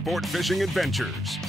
sport fishing adventures.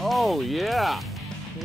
Oh, yeah.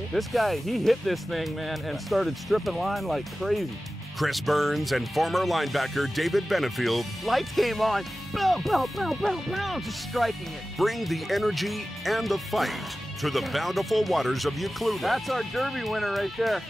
This guy, he hit this thing, man, and started stripping line like crazy. Chris Burns and former linebacker Daved Benefield Lights came on. Bow, bow, bow, bow, bow, just striking it. bring the energy and the fight to the bountiful waters of Ucluelet. That's our Derby winner right there.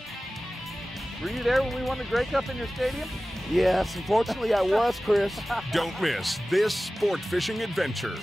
Were you there when we won the Grey Cup in your stadium? Yes, unfortunately I was, Chris. Don't miss this sport fishing adventure.